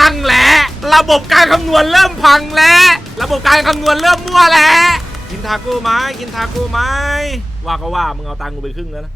ลั่งแล้วระบบการคำนวณเริ่มพังแล้วระบบการคำนวณเริ่มมั่วแล้วกินทาโก้ไหมกินทาโก้ไหมว่าก็ว่ามึงเอาตังค์กูไปครึ่งแล้วนะ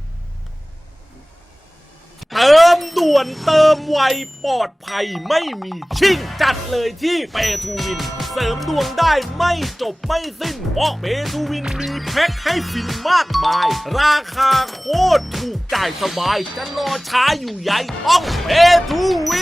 เติมด่วนเติมไวปลอดภัยไม่มีชิ่ง จัดเลยที่เปทูวิน เสริมดวงได้ไม่จบไม่สิ้น เพราะเปทูวินมีแพ็คให้ฟินมากมาย ราคาโคตรถูกจ่ายสบาย จะรอช้าอยู่ใหญ่ต้องเปทูวิน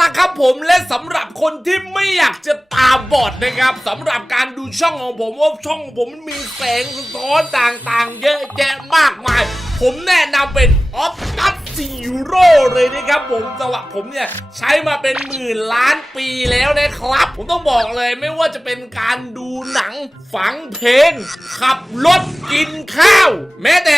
ละครับผมและสำหรับคนที่ไม่อยากจะตาบอดนะครับสำหรับการดูช่องของผมว่าช่องของผมมันมีแสงสะท้อนต่างๆ เยอะแยะมากมาย ผมแนะนำเป็นออฟตัสซีโร่เลยนะครับผมสำหรับผมเนี่ยใช้มาเป็นหมื่นล้านปีแล้วนะครับ ผมต้องบอกเลยไม่ว่าจะเป็นการดูหนังฟังเพลงขับรถกินข้าว แม้แต่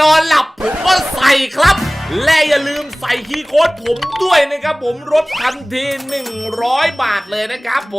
นอนหลับผมก็ใส่ครับ และอย่าลืมใส่คีย์โค้ดผมด้วยนะครับ ผมลดทันที 100 บาทเลยนะครับผ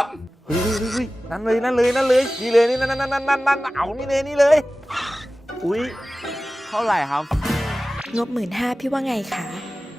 มเฮ้ยเฮ้ยเฮ้ยนั่นเลยนั่นเลยนั่นเลยนี่เลยนี่นั่นนั่นนั่นนั่นนั่นเอานี่เลยนี่เลย อุ้ยเท่าไหร่ครับ งบหมื่นห้าพี่ว่าไงคะ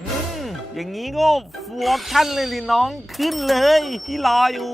อืมอย่างนี้ก็ฟูลออปชั่นเลยสิน้องขึ้นเลยพี่รออยู่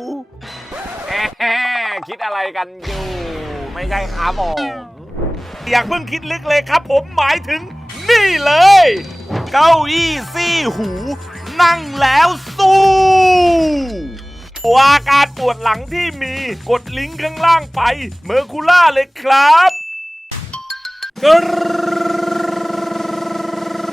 แหมคิดอะไรกันอยู่ ไม่ใช่ครับผม อยากเพิ่งคิดลึกเลยครับผมหมายถึง นี่เลย เก้าอี้ซี่หู นั่งแล้วสู้ตัวอาการปวดหลังที่มีกดลิงก์ข้างล่างไป เมอร์คูล่าเลยครับ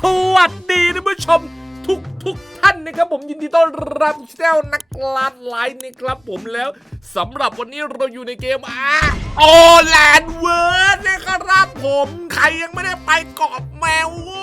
สวัสดีท่านผู้ชม ครับผมยินดีต้อนรับเจ้านักลาดไลน์นะครับผมแล้วสำหรับวันนี้เราอยู่ในเกมอาโอแลนเวิร์ดนะครับผม ใครยังไม่ได้ไปกอบแมวโว้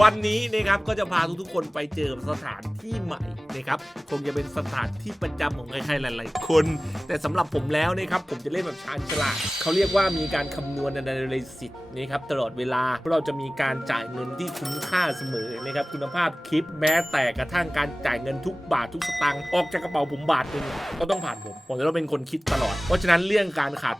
วันนี้นะครับก็จะพาทุกๆคนไปเจอสถานที่ใหม่ นะครับคงจะเป็นสถานที่ประจำของใครๆหลาย ๆ คน แต่สำหรับผมแล้วนะครับผมจะเล่นแบบชาญฉลาดเขาเรียกว่ามีการคำนวณในในสิทธิ์นะครับตลอดเวลาเพราะเราจะมีการจ่ายเงินที่คุ้มค่าเสมอนะครับคุณภาพคลิปแม้แต่กระทั่งการจ่ายเงินทุกบาททุกสตางค์ออกจากกระเป๋าผมบาทหนึงก็ต้องผ่านผมผมจะต้องเป็นคนคิดตลอด เพราะฉะนั้นเรื่องการขาด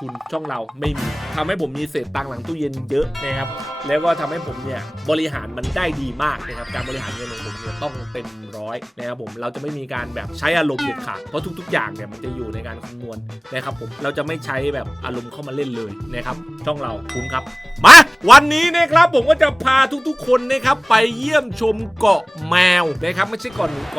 ทุนช่องเราไม่มีทำให้ผมมีเศษตังค์หลังตู้เย็นเยอะนะครับแล้วก็ทำให้ผมเนี่ยบริหารมันได้ดีมากนะครับการบริหารเงินของผมเนี่ยต้องเต็มร้อยนะครับผมเราจะไม่มีการแบบใช้อารมณ์เด็ดขาดเพราะทุก ๆ อย่างเนี่ยมันจะอยู่ในการคำนวณนะครับผมเราจะไม่ใช้แบบอารมณ์เข้ามาเล่นเลยนะครับช่องเราคุ้มครับมาวันนี้นะครับผมก็จะพาทุกๆ คนนะครับไปเยี่ยมชมเกาะแมวนะครับไม่ใช่เกาะหนูเก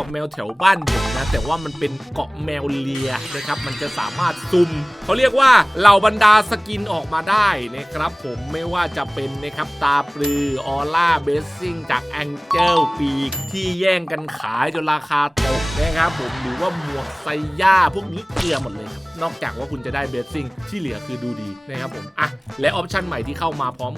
าะแมวแถวบ้านผมนะแต่ว่ามันเป็นเกาะแมวเลียนะครับมันจะสามารถซุ่มเขาเรียกว่าเหล่าบรรดาสกินออกมาได้นะครับผมไม่ว่าจะเป็นนะครับตาปลือออร่าเบสซิ่งจากแองเจิลปีกที่แย่งกันขายจนราคาตกนะครับผมหรือว่าหมวกไซย่าพวกนี้เกลือหมดเลยครับนอกจากว่าคุณจะได้เบสซิ่งที่เหลือคือดูดีนะครับผมอะและออปชันใหม่ที่เข้ามาพร้อม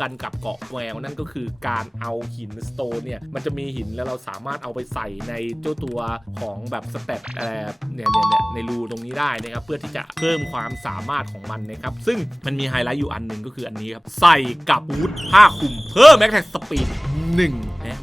กันกับเกาะแมวนั่นก็คือการเอาหินสโตนเนี่ยมันจะมีหินแล้วเราสามารถเอาไปใส่ในเจ้าตัวของแบบสเตตอะไรเนี่ยเนี่ยเนี่ยในรูตรงนี้ได้นะครับเพื่อที่จะเพิ่มความสามารถของมันนะครับซึ่งมันมีไฮไลท์อยู่อันหนึ่งก็คืออันนี้ครับใส่กับวูดผ้าคลุมเพิ่มแม็กแท็กสปีดหนึ่งนะ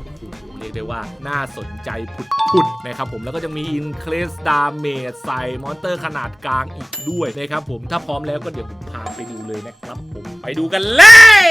ได้ว่าน่าสนใจผุดๆนะครับผมแล้วก็จะมีอินเคลสดาเมจใส่มอนเตอร์ขนาดกลางอีกด้วยนะครับผมถ้าพร้อมแล้วก็เดี๋ยวผมพาไปดูเลยนะครับผมไปดูกันเลย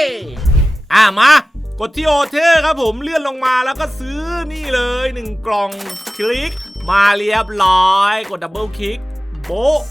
อะมากดที่โอเทอร์ครับผมเลื่อนลงมาแล้วก็ซื้อนี่เลย1กล่องคลิก มาเรียบร้อย กดดับเบิลคลิกโบะ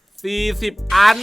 40 อัน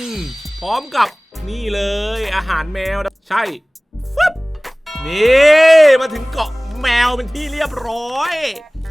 พร้อมกับนี่เลยอาหารแมว ใช่ฟึบนี่ มาถึงเกาะ แมวเป็นที่เรียบร้อย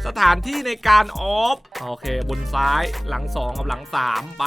สถานที่ในการออฟ โอเค บนซ้ายหลัง 2 กับหลัง 3 ไป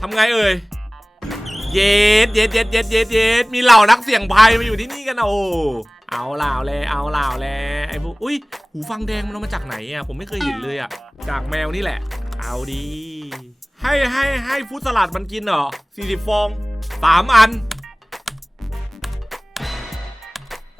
ทำไงเอ่ย เย็ดเย็ดเย็ดเย็ดเย็ดเย็ดมีเหล่านักเสี่ยงภัยมาอยู่ที่นี่กันโอ้เอาเหล่าแล้วเอาเหล่าแล้วไอ้พวกอุ้ยหูฟังแดงมันเอามาจากไหนอะผมไม่เคยเห็นเลยอะจากแมวนี่แหละ เอาดีให้ให้ให้ฟุตสลัดมันกินเหรอ40ฟองสามอัน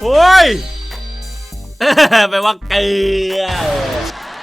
เฮ้ย แปลว่าเกลือ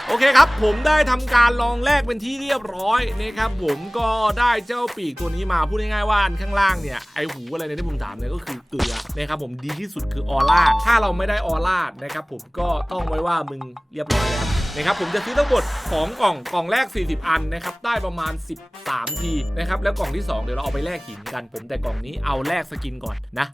โอเคครับ ผมได้ทำการลองแลกเป็นที่เรียบร้อยนะครับผมก็ได้เจ้าปีกตัวนี้มาพูดง่ายๆว่าอันข้างล่างเนี่ยไอหูอะไรเนี่ยที่ผมถามเนี่ยก็คือเกลือนะครับผมดีที่สุดคือออร่าถ้าเราไม่ได้ออร่านะครับผมก็ต้องไว้ว่ามึงเรียบร้อยแล้วนะครับผมจะซื้อทั้งหมดของกล่องกล่องแรก 40 อันนะครับได้ประมาณ 13 ทีนะครับแล้วกล่องที่ 2 เดี๋ยวเราเอาไปแลกหินกัน ผมแต่กล่องนี้เอาแลกสกินก่อนนะ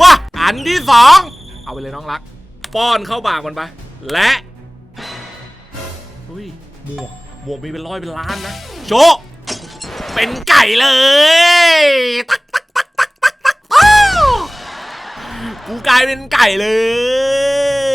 มาอันที่ 2 เอาไปเลยน้องรัก ป้อนเข้าปากมันไป และอุ้ยหมวกหมวกมีเป็นร้อยเป็นล้านนะ โชว์เป็นไก่เลยตักตักตักตักตักตักอ้าวกูกลายเป็นไก่เลย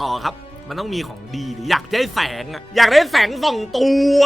ต่อครับมันต้องมีของดีดิอยากได้แสงอะอยากได้แสงสองตัว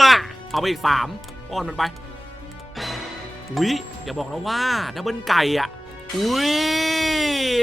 เอาไปอีกสามป้อนมันไปอุ้ยอย่าบอกนะว่าดับเบิลไก่อะอุ้ย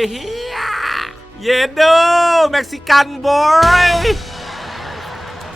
เฮีย เยเดอร์เม็กซิกันบอย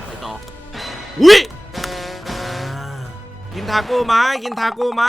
ไปต่ออุ้ยอ่ากินทาโก้ไหมกินทาโก้ไหม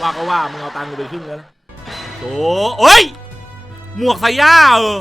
ว่าก็ว่ามึงเอาตังค์กูไปครึ่งแล้วนะโตเอ้ย หมวกไซย่าเออ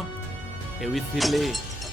เอวิสซิลลี่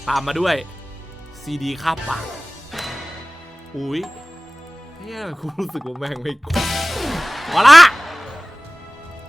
ตามมาด้วยซีดีคาบปากอุ้ยเนี่ยกูรู้สึกว่าแม่งไม่คุ้มพอละ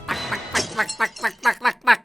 ตักตักตักตักตักตักตักตักตักตักตักตัก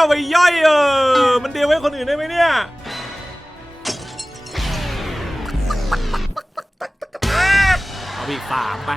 อ้ยมันไม่มีให้เอาไปย่อยเออ มันเดียวไว้คนอื่นได้ไหมเนี่ยเอาอีกสามไป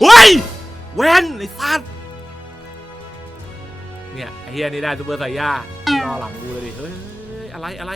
เฮ้ยเวนไอ้สัตว์เนี่ยไอ้เฮียนี่ได้ซูเปอร์ไซย่ารอหลังกูเลยดิเฮ้ยอะไรอะไร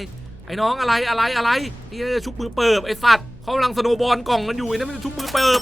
ไอ้น้องอะไรอะไรอะไรไอ้เหี้ยชุบมือเปิบไอ้สัตว์เขากำลังสโนบอลกล่องกันอยู่ไอ้นั่นมันชุบมือเปิบ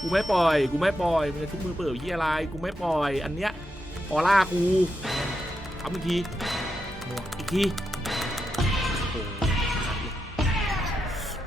กูไม่ปล่อย กูไม่ปล่อยมึงจะชุบมือเปิดยี่อะไร กูไม่ปล่อย อันเนี้ยออร่ากู ทำอีกทีหมวกอีกที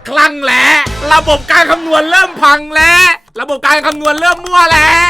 คลั่งแหละระบบการคำนวณเริ่มพังแล้วระบบการคำนวณเริ่มมั่วแล้ว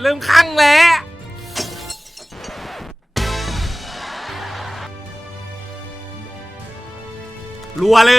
เริ่มคลั่งแล้วรัวเล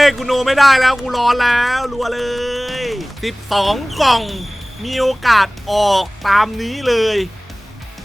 ย กูโนไม่ได้แล้ว กูร้อนแล้วรัวเลย 12 กล่อง มีโอกาสออกตามนี้เลย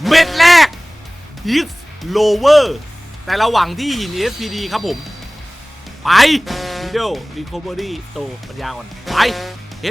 เม็ดแรก Hit Lower แต่ระหว่างที่หิน SPD ครับผม ไป Middle Recovery Store ปัญญาก่อน ไป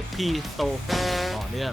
HP Store ต่อเนื่อง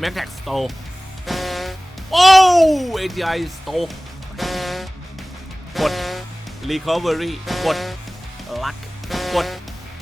m x Tax Store โอ้ AGI Store กด Recovery กดลักกด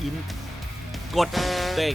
อินกดเด้ง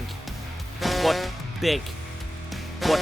กดเด็กกด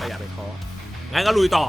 ไม่อยากไปคองั้นก็ลุยต่อ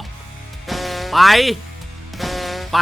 ไป ไป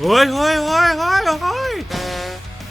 เฮ้ยเฮ้ยเฮ้ยเฮ้ยเฮ้ย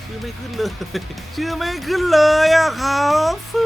ชื่อไม่ขึ้นเลย ชื่อไม่ขึ้นเลยอะครับฟู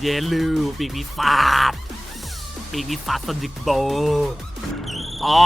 เยลูปีกปีศาจ ปีกปีศาสนิกโบต่อ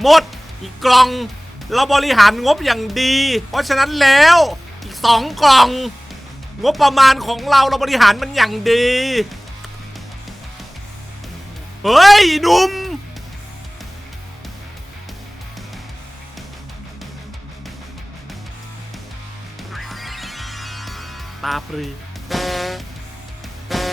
หมด อีกกล่อง เราบริหารงบอย่างดี เพราะฉะนั้นแล้ว อีกสองกล่อง งบประมาณของเราเราบริหารมันอย่างดี เฮ้ยนุ่มตาปรือ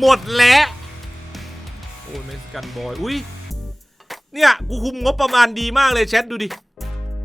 หมดแล้วโอ้ยเม็กซิกันบอย อุ้ยเนี่ย กูคุมงบประมาณดีมากเลยแชทดูดิ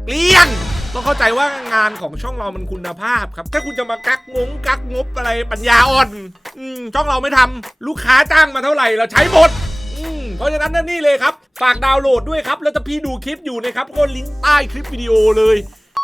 เกลี้ยง ต้องเข้าใจว่างานของช่องเรามันคุณภาพครับ ถ้าคุณจะมากักงงกักงบอะไรปัญญาอ่อน อืมช่องเราไม่ทำลูกค้าจ้างมาเท่าไหร่เราใช้หมดอืมเพราะฉะนั้นนี่เลยครับ ฝากดาวน์โหลดด้วยครับ แล้วถ้าพี่ดูคลิปอยู่นะครับ ก็ลิงก์ใต้คลิปวิดีโอเลย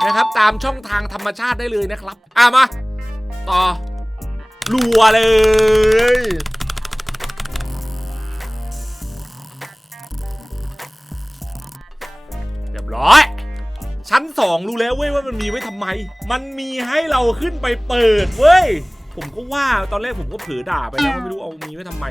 นะครับ ตามช่องทางธรรมชาติได้เลยนะครับ อะมา ต่อ รัวเลย เรียบร้อย ชั้นสองรู้แล้วเว้ยว่ามันมีไว้ทำไม มันมีให้เราขึ้นไปเปิดเว้ย ผมก็ว่าตอนแรกผมก็เผลอด่าไปแล้วว่าไม่รู้เอามีไว้ทำไม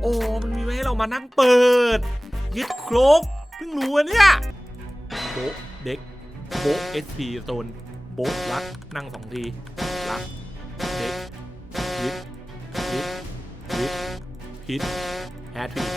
โอ้มันมีไว้ให้เรามานั่งเปิด ยึดครกเพิ่งรู้อะเนี่ยโบเด็กโบเอสพีโซนโบรักนั่งสองทีรัก พิทแฮทพิท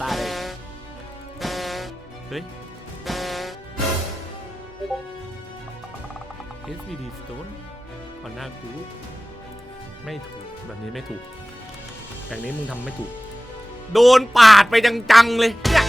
ตายเลยเฮ้ย SVD Stone ก่อนหน้ากูไม่ถูก แบบนี้ไม่ถูก อย่างนี้มึงทำไม่ถูก โดนปาดไปจังๆเลยเนี่ย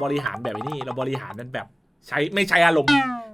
บอกแล้วเราบริหารแบบนี้ เราบริหารนั้นแบบใช้ไม่ใช้อารมณ์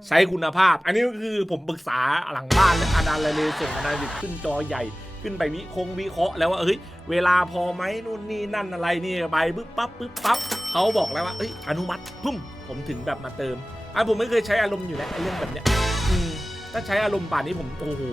ใช้คุณภาพ อันนี้ก็คือผมปรึกษาหลังบ้านและอานาลเลยส่งอนาลิตขึ้นจอใหญ่ขึ้นไปวิคงวิเคราะห์แล้วว่าเฮ้ยเวลาพอไหมนู่นนี่นั่นอะไรนี่ไปปึ๊บปั๊บปึ๊บปั๊บเขาบอกแล้วว่าเอ้ยอนุมัติพุ่มผมถึงแบบมาเติมอะผมไม่เคยใช้อารมณ์อยู่แล้วไอ้เรื่องแบบเนี้ยอืมถ้าใช้อารมณ์ป่านนี้ผมโอ้โห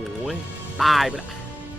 ตายไปละ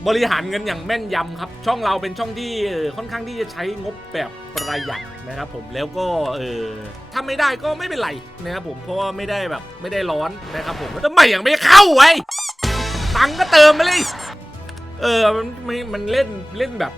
บริหารเงินอย่างแม่นยำครับ ช่องเราเป็นช่องที่ค่อนข้างที่จะใช้งบแบบประหยัดนะครับผมแล้วก็เออถ้าไม่ได้ก็ไม่เป็นไรนะครับผมเพราะว่าไม่ได้แบบไม่ได้ร้อนนะครับผมแล้วทำไมยังไม่เข้าไว้ตังก็เติมมาเลยเออมันมันมันเล่นเล่นแบบ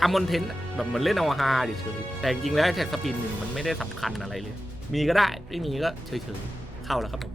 ทำคอนเทนต์แบบเหมือนเล่นเอาฮาเฉยๆแต่จริงแล้วแท็กสปินหนึ่งมันไม่ได้สำคัญอะไรเลย มีก็ได้ไม่มีก็เฉยๆเข้าแล้วครับผม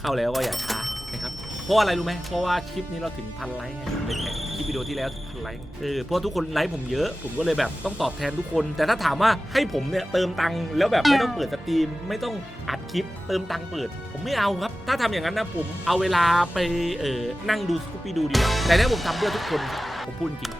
เข้าแล้วก็อย่าช้านะครับ ราะอะไรรู้ไหมเพราะว่าคลิปนี้เราถึงพันไลค์ไงผมเลยแท็กคลิปวิดีโอที่แล้วถึงพันไลค์เออเพราะว่าทุกคนไลค์ผมเยอะ ผมก็เลยแบบต้องตอบแทนทุกคน แต่ถ้าถามว่าให้ผมเนี่ยเติมตังค์แล้วแบบไม่ต้องเปิดสตรีม ไม่ต้องอัดคลิป เติมตังค์เปิด ผมไม่เอาครับ ถ้าทำอย่างนั้นนะผมเอาเวลาไปเออนั่งดูสกูปปี้ดูดีกว่าแต่ถ้าผมทำเพื่อทุกคนครับผมพูดจริง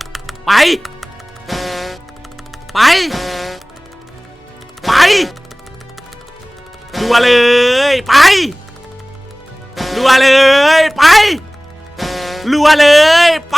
ไป ไป ไปรัวเลย ไป รัวเลยไปรัวเลยไป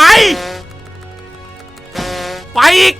ไปอีก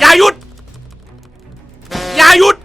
อย่าหยุด อย่าหยุด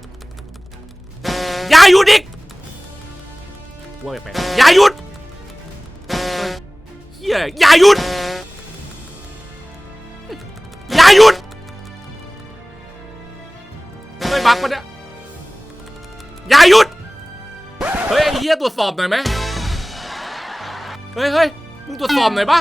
อย่าหยุดอีกว่าไปๆอย่าหยุดเฮียอย่าหยุด อย่าหยุดไม่บักปะเนี่ยอย่าหยุด ยไอ้เฮียตรวจสอบหน่อยไหมเฮ้ยเฮ้ยมึงตรวจสอบหน่อยปะ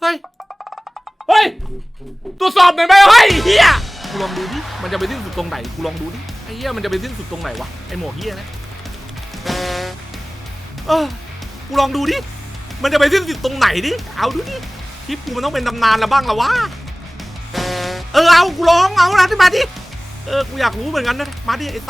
เฮ้ย เฮ้ย ตรวจสอบหน่อยไหมเฮ้ยเฮียกูลองดูดิ มันจะไปสิ้นสุดตรงไหน กูลองดูดิ ไอ้เฮียมันจะไปสิ้นสุดตรงไหนวะ ไอ้หมวกเฮียนะเออกูลองดูดิ มันจะไปสิ้นสุดตรงไหนดิ เอาดูดิคลิปกูมันต้องเป็นตำนานละบ้างละวะ เออเอา กูร้องเอานะที่มาดิ เออ กูอยากรู้เหมือนกันนะ มาดิไอ้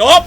จบ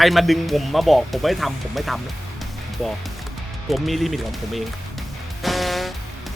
รมาดึงผมมาบอกผมไม่ทำผมไม่ทำนะผมบอกผมมีลิมิตของผมเอง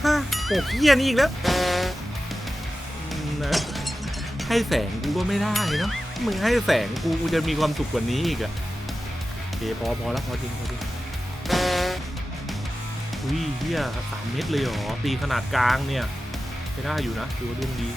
ฮะโอ้เฮียนี่อีกแล้วอืมนะให้แสงกูก็ไม่ได้เนาะมึงให้แสงกูกูจะมีความสุขกว่านี้อีกอะโอเคพอพอแล้วพอจริงพอจริงอุ้ยเฮียสามเม็ดเลยเหรอตีขนาดกลางเนี่ยใช้ได้อยู่นะถือว่าดวงดี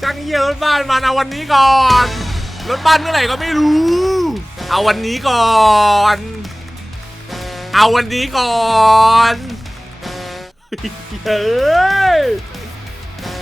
ช่างเยี่ยรถบ้านมาเอาวันนี้ก่อน รถบ้านเมื่อไหร่ก็ไม่รู้ เอาวันนี้ก่อน เอาวันนี้ก่อนเฮ้ย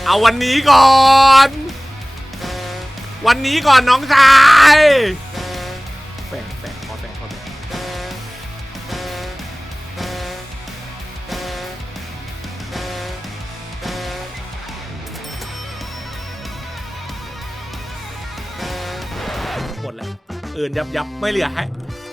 เอาวันนี้ก่อน วันนี้ก่อนน้องชาย หมดแล้วเอินยับยับไม่เหลือให้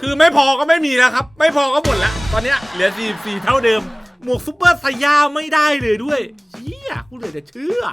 คือไม่พอก็ไม่มีแล้วครับ ไม่พอก็หมดแล้ว ตอนนี้เหลือ44เท่าเดิม หมวกซุปเปอร์ไซยาไม่ได้เลยด้วยเชี่ยกูเหลือจะเชื่อ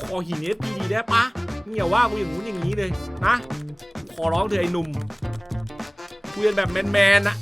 ขอหินเอสพีดีได้ปะมึงอย่าว่ากูอย่างงู้นอย่างนี้เลยนะขอร้องเถอะไอ้หนุ่มคุยกันแบบแมนๆนะ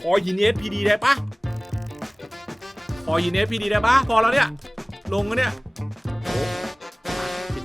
ขอหินเอสพีดีได้ปะอหินเอสพีดีได้ปะพอแล้วเนี่ย ลงแล้วเนี่ยโอ้ฮิต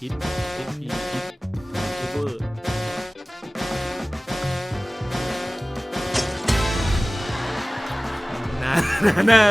ฮิตฮิต นะ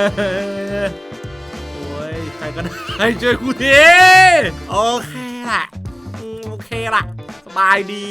โอ้ยใครก็ได้ช่วยกูทีโอเคละโอเคละสบายดี